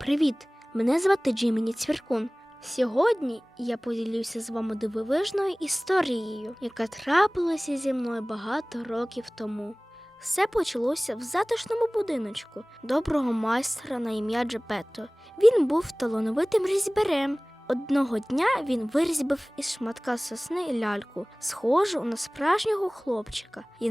Привіт! Мене звати Джиміні Цвіркун. Сьогодні я поділюся з вами дивовижною історією, яка трапилася зі мною багато років тому. Все почалося в затишному будиночку доброго майстра на ім'я Джепетто. Він був талановитим різьберем. Одного дня він вирізьбив із шматка сосни ляльку, схожу на справжнього хлопчика, і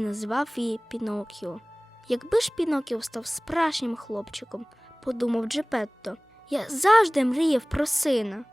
назвав її Пінокіо. Якби ж Пінокіо став справжнім хлопчиком, подумав Джепетто, я завжди мріяв про сина.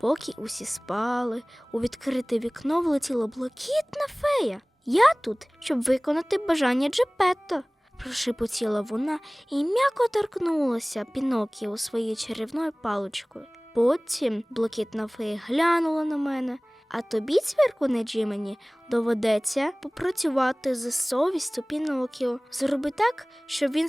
Поки усі спали, у відкрите вікно влетіла блакитна фея. Я тут, щоб виконати бажання Джепетто. Прошепотіла вона і м'яко торкнулася Пінокіо своєю чарівною паличкою. Потім блакитна фея глянула на мене. А тобі, цвіркуне Джимені, доведеться попрацювати з совістю Пінокіо. Зроби так, щоб він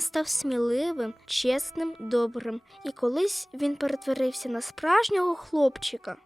став сміливим, чесним, добрим, і колись він перетворився на справжнього хлопчика.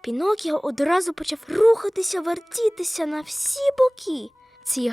Пінокіо одразу почав рухатися, вертітися на всі боки. Цей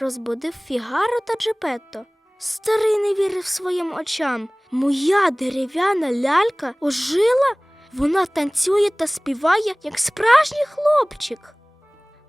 розбудив Фігаро та Джепетто. Старий не вірив своїм очам. Моя дерев'яна лялька ожила? Вона танцює та співає, як справжній хлопчик.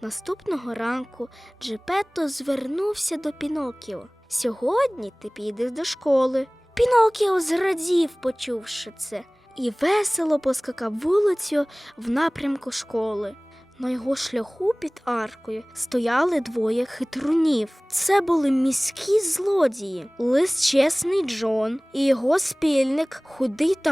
Наступного ранку Джепетто звернувся до Пінокіо. Сьогодні ти підеш до школи. Пінокіо зрадів, почувши це, і весело поскакав вулицю в напрямку школи. На його шляху під аркою стояли двоє хитрунів. Це були міські злодії, лис чесний Джон і його спільник, худий та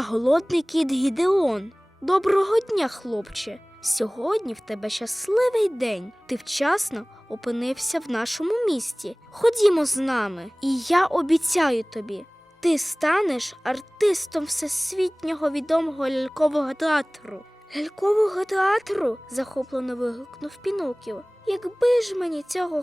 голодний кіт Гідеон. Доброго дня, хлопче! Сьогодні в тебе щасливий день. Ти вчасно опинився в нашому місті. Ходімо з нами, і я обіцяю тобі, ти станеш артистом всесвітнього відомого лялькового театру. Лялькового театру? захоплено вигукнув Пінокіо. Якби ж мені цього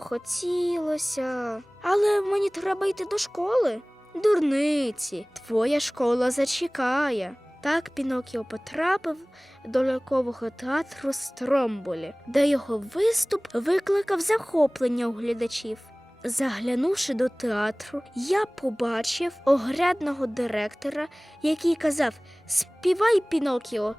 хотілося. Але мені треба йти до школи. Дурниці, твоя школа зачекає. Так Пінокіо потрапив до лялькового театру Стромболі, де його виступ викликав захоплення у глядачів. Заглянувши до театру, я побачив огрядного директора, який казав Співай, Пінокіо,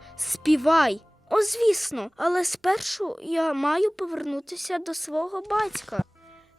співай. О, звісно, але спершу я маю повернутися до свого батька.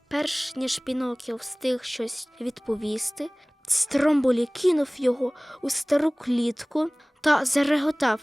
Перш ніж Пінокіо встиг щось відповісти, Стромболі кинув його у стару клітку та зареготав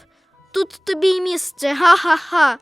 Тут тобі й місце, га-га-га.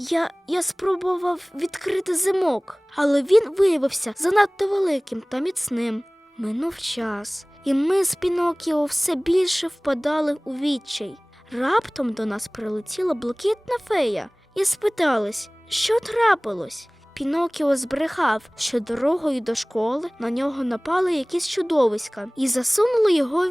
Я, я спробував відкрити замок, але він виявився занадто великим та міцним. Минув час, і ми з Пінокіо все більше впадали у відчай. Раптом до нас прилетіла блакитна фея і спиталась, що трапилось. Пінокіо збрехав, що дорогою до школи на нього напали якісь чудовиська і засунули його в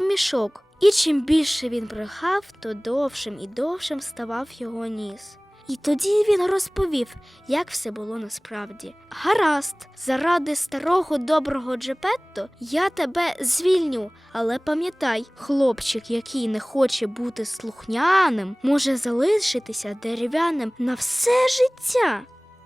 мішок. І чим більше він брехав, то довшим і довшим ставав його ніс. І тоді він розповів, як все було насправді. Гаразд, заради старого доброго Джепетто я тебе звільню, але пам'ятай, хлопчик, який не хоче бути слухняним, може залишитися дерев'яним на все життя.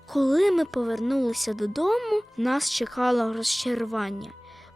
Коли ми повернулися додому, нас чекало розчарування.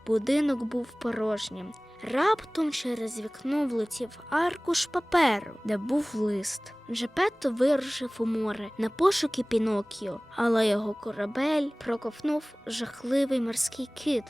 Будинок був порожнім. Раптом через вікно влетів аркуш паперу, де був лист. Джепетто вирушив у море на пошуки Пінокіо, але його корабель проковнув жахливий морський кит.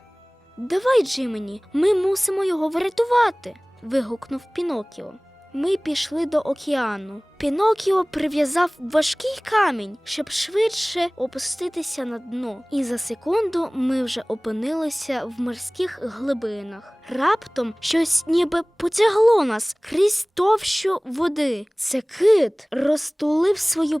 Давай, Джимені, ми мусимо його врятувати. вигукнув Пінокіо. Ми пішли до океану. Пінокіо прив'язав важкий камінь, щоб швидше опуститися на дно. І за секунду ми вже опинилися в морських глибинах. Раптом щось ніби потягло нас крізь товщу води. Це кит розтулив свою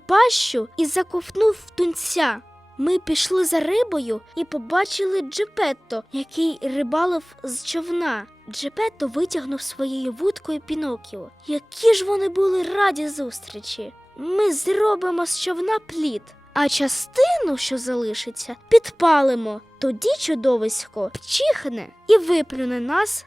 пащу і заковтнув тунця. Ми пішли за рибою і побачили Джепетто, який рибалив з човна. Джепетто витягнув своєю вудкою Пінокіо. Які ж вони були раді зустрічі. Ми зробимо з човна плід, а частину, що залишиться, підпалимо. Тоді чудовисько вчихне і виплюне нас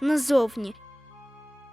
назовні.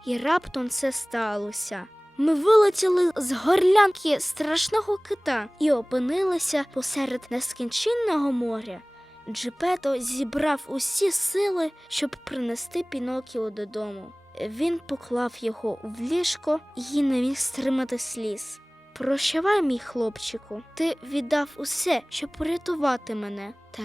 І раптом це сталося. Ми вилетіли з горлянки страшного кита і опинилися посеред нескінченного моря. Джипето зібрав усі сили, щоб принести Пінокіо додому. він поклав його в ліжко і не міг стримати сліз. Прощавай, мій хлопчику, ти віддав усе, щоб порятувати мене. Та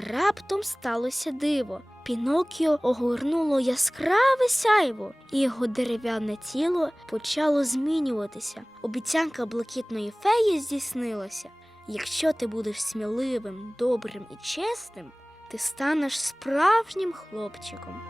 раптом сталося диво. Пінокіо огорнуло яскраве сяйво, і його дерев'яне тіло почало змінюватися. Обіцянка блакитної феї здійснилася. Якщо ти будеш сміливим, добрим і чесним, ти станеш справжнім хлопчиком.